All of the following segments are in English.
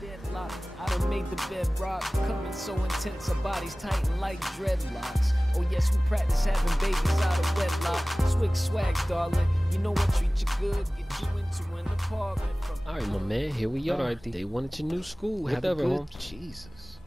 deadlock. I done made the bedrock. Coming so intense, our bodies tighten like dreadlocks. Oh, yes, we practice having babies out of wedlock. Swig swag, darling. You know what treat you good, get you into an apartment. From All right, my man, here we are. Day one at your new school. Have Whatever, a good. Jesus.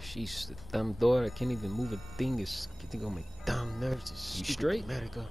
She's the thumb daughter. I can't even move a thing. It's getting on my damn nerves. This You straight? America.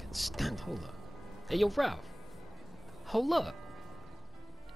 Can stand. Hold up. Hey, yo, Ralph. Hold up.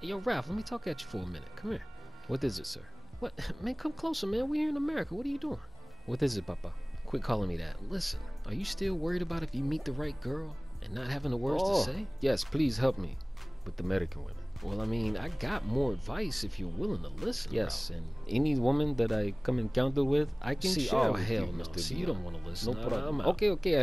Yo, Ralph. Let me talk at you for a minute. Come here. What is it, sir? What? Man, come closer, man. We're here in America. What are you doing? What is it, Papa? Quit calling me that. Listen, are you still worried about if you meet the right girl and not having the words Oh. to say? Yes, please help me with the American women. Well, I mean, I got more advice if you're willing to listen. Yes, and any woman that I come encounter with, I can See, share oh hell you, no. Mr. See, you don't want to listen. No problem. Okay, okay, I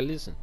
listen.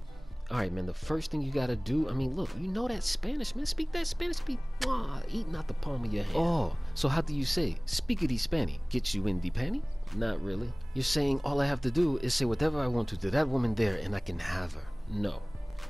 All right, man. The first thing you gotta do. I mean, look. You know that Spanish, man. Speak that Spanish. Be mwah, eating out the palm of your hand. Oh, so how do you say? Speakity Spanish Get you in the panty? not really. You're saying all I have to do is say whatever I want to to that woman there and I can have her. No.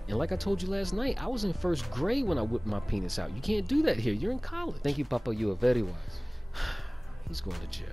And like I told you last night, I was in first grade when I whipped my penis out. You can't do that here. You're in college. Thank you, Papa. You are very wise. He's going to jail.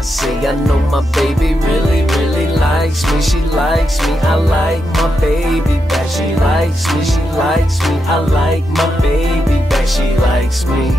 I say I know my baby really, really likes me. She likes me. I like my baby back. She likes me. She likes me. I like my baby back. She likes me.